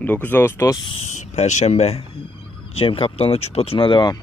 9 Ağustos Perşembe. Cem Kaptan'la çupra turuna devam.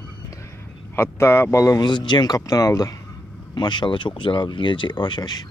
Hatta balığımızı Cem Kaptan aldı. Maşallah çok güzel abi. Gelecek yavaş yavaş.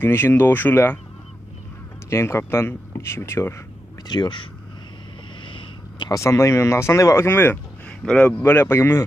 Güneşin doğuşuyla Cem Kaptan işi bitiyor. Bitiriyor. Hasan dayım yanında. Hasan dayı bak bakayım böyle. Böyle, böyle yap bakayım böyle.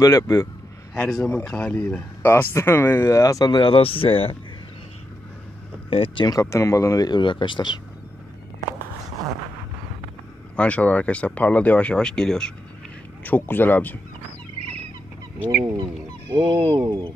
Böyle yapıyor. Her zaman haliyle. Aslanım. Hasan dayı adamsın sen ya. Evet Cem Kaptan'ın balığını bekliyoruz arkadaşlar. Maşallah arkadaşlar parladı yavaş yavaş geliyor. Çok güzel abicim. Oo. Oo.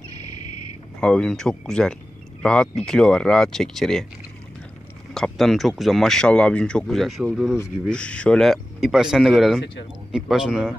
Abicim çok güzel. Rahat bir kilo var. Rahat çek içeriye. Kaptanım çok güzel. Maşallah abicim çok güzel. Görmüş olduğunuz gibi. Şöyle İpbaş sen de görelim. İpbaş onu.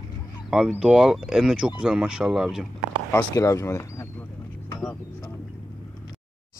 Abi doğal hem de çok güzel maşallah abicim. Az gel abicim hadi.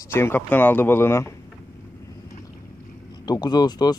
Cem Kaptan aldı balığını. 9 Ağustos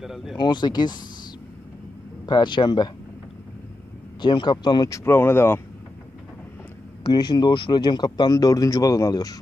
2018 Perşembe. Cem Kaptan'la çupra avına devam. Güneşin doğuşuyla Cem Kaptan dördüncü balığını alıyor.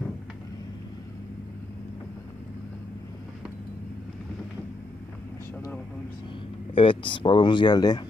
Evet balığımız geldi.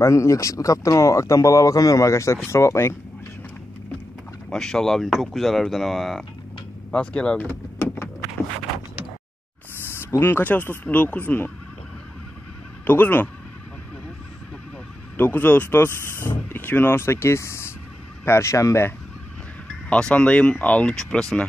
Ben yakışıklı kaptan olaraktan balığa bakamıyorum arkadaşlar kusura bakmayın. Maşallah abim çok güzel harbiden ama. Rastgele abi. Bugün kaç Ağustos? 9 mu? 9 mu? 9 Ağustos 2018 Perşembe. Hasan dayım aldı çuprasını.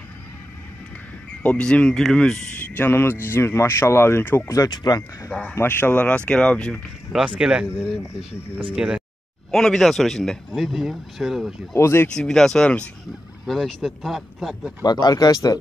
O bizim gülümüz, canımız, cicimiz. Maşallah abim çok güzel çupran. Maşallah rastgele abicim. Rastgele. Teşekkür ederim. Teşekkür ederim. Rastgele. Onu bir daha söyle şimdi. Ne diyeyim? Söyle bakayım. O zevksiz bir daha söyler misin? Böyle işte tak tak da Bak arkadaşlar.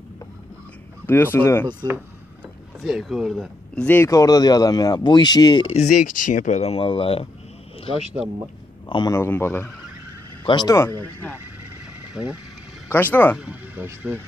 Duyuyorsunuz değil mi? Zevk orada. Zevk orada diyor adam ya. Bu işi zevk için yapıyor adam vallahi ya. Kaç damla? Aman oğlum balığı. Kaçtı mı? He? Kaçtı mı? Kaçtı.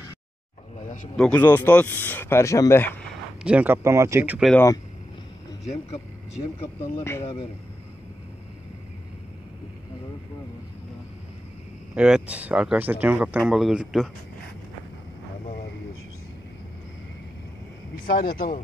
Allah yaşım 9 Ağustos Perşembe. Cem Kaptan çek çupraya devam. Cem, Kap Cem Kaptan'la beraberim. Evet arkadaşlar Cem Kaptan'ın balığı gözüktü. Tamam abi görüşürüz. Bir saniye tamam.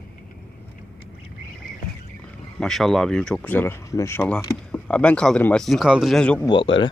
Maşallah abim çok güzel. Maşallah. Abi ben kaldırayım bari. Sizin kaldıracağınız yok mu bu balıkları?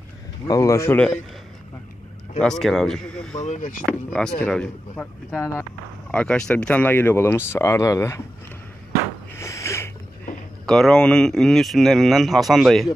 Allah şöyle Rastgele abicim. Balığı kaçırdım. Rastgele abicim. Bak bir tane daha. Arkadaşlar bir tane daha geliyor balığımız arda arda. Garava'nın ünlü isimlerinden Hasan dayı. Bunu.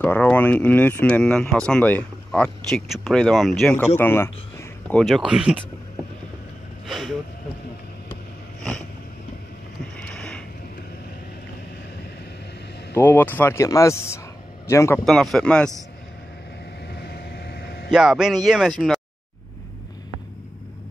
Garava'nın ünlü isimlerinden Hasan dayı. At çek çupraya devam. Cem Koca kaptanla. Koca kurt. Doğu batı fark etmez. Cem kaptan affetmez. Ya beni yeme şimdi.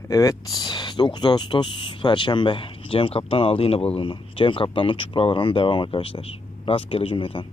Evet 9 Ağustos Perşembe. Cem kaptan aldı yine balığını. Cem kaptanın çupralarına devam arkadaşlar. Rastgele cümleten.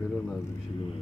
Böyle lazım bir şey yok.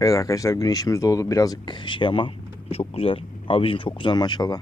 Evet arkadaşlar güneşimiz doğdu birazcık şey ama çok güzel. Abicim çok güzel maşallah.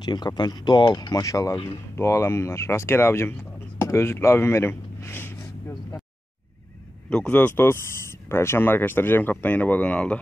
Cem Kaptan doğal maşallah abicim. Doğal hem bunlar. Rastgele abicim. Gözlüklü abim benim. Gözlükler. 9 Ağustos Perşembe arkadaşlar Cem Kaptan yine balığını aldı.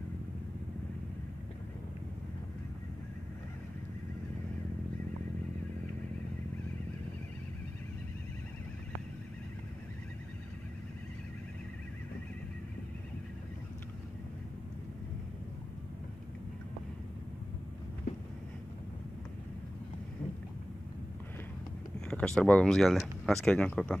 Arkadaşlar balığımız geldi. Rastgele Cem Kaptan.